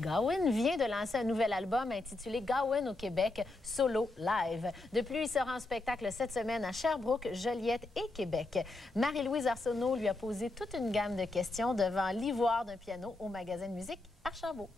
Gawain vient de lancer un nouvel album intitulé Gawain au Québec Solo Live. De plus, il sera en spectacle cette semaine à Sherbrooke, Joliette et Québec. Marie-Louise Arsenault lui a posé toute une gamme de questions devant l'ivoire d'un piano au magasin de musique Archambault.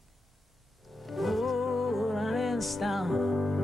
Pour un instant,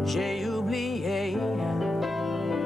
j'ai oublié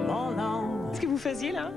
mon nom. Qu'est-ce que vous faisiez là?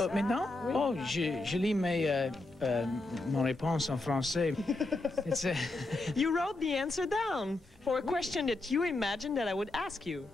Euh, maintenant? Oh, je, je lis mes, euh, euh, mon réponse en français. It's a- You wrote the answer down for a question that you imagined that I would ask you.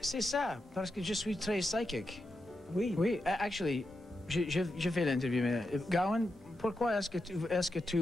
C'est ça, parce que je suis très psychic. Oui. Oui, a- actually, je, je, je fais l'interview. pourquoi est-ce que tu, est-ce que tu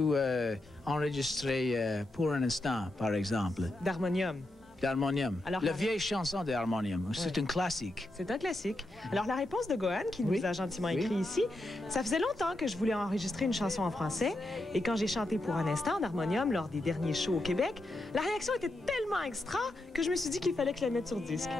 pour un instant, par exemple, D'harmonium. D'harmonium? La la- vieille chanson d'harmonium, c'est un classique. C'est un classique. Alors, la réponse de Gohan, qui nous a gentiment Oui. écrit ici, ça faisait longtemps que je voulais enregistrer une chanson en français. Et quand j'ai chanté pour un instant en harmonium lors des derniers shows au Québec, la réaction était tellement extra que je me suis dit qu'il fallait que je la mette sur disque.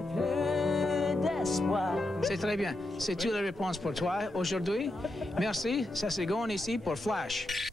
C'est très bien. C'est toute la réponse pour toi aujourd'hui. Merci. Ça, c'est Gowan ici pour Flash.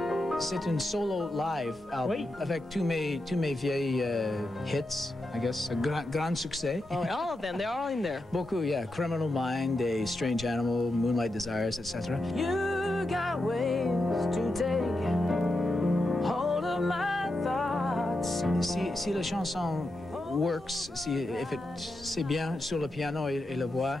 C'est une solo live album Oui. avec tous mes, tous mes vieilles euh, hits, I guess. Un grand, grand succès. Oh, all of them, they're all in there. Beaucoup, yeah. Criminal Mind, A Strange Animal, Moonlight Desires, etc. You got ways to take hold of my thoughts. Si, si la chanson works, si if it, c'est bien sur le piano et, et la voix,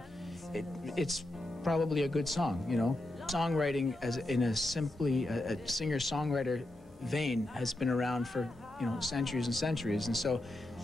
it, it's probably a good song, you know. Songwriting as in a simply a, a singer-songwriter vein has been around for you know centuries and centuries, and so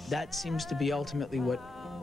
that seems to be ultimately what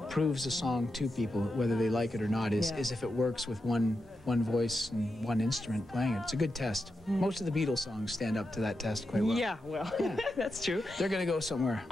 proves a song to people, whether they like it or not, is, Yeah. is if it works with one one voice and one instrument playing it. It's a good test. Hmm. Most of the Beatles songs stand up to that test quite well. Yeah, well, that's true. They're gonna go somewhere.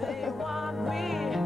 They want me,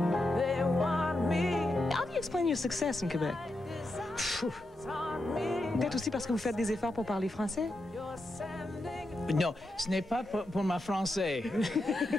they want me. How do you explain your success in Quebec? Peut-être aussi parce que vous faites des efforts pour parler français? Non, ce n'est pas pour, pour ma français.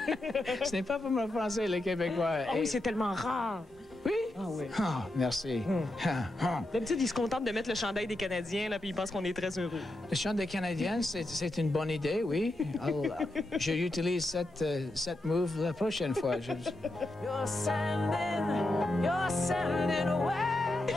ce n'est pas pour ma français, les Québécois. Et- oui, c'est tellement rare. Oui? Ah oui. Ah, merci. Ah. D'habitude, ils se contentent de mettre le chandail des Canadiens, là, puis ils pensent qu'on est très heureux. Le chant des Canadiens, c'est une bonne idée, oui. Alors, je utilise cette, euh, cette move la prochaine fois. Je- You're sending, you're sending away.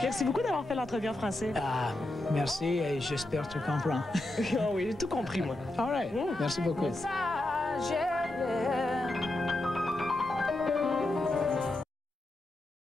Merci beaucoup d'avoir fait l'entrevue en français. Ah, merci et j'espère que tu comprends. Ah oui, j'ai tout compris, moi. All right. Merci beaucoup. Message.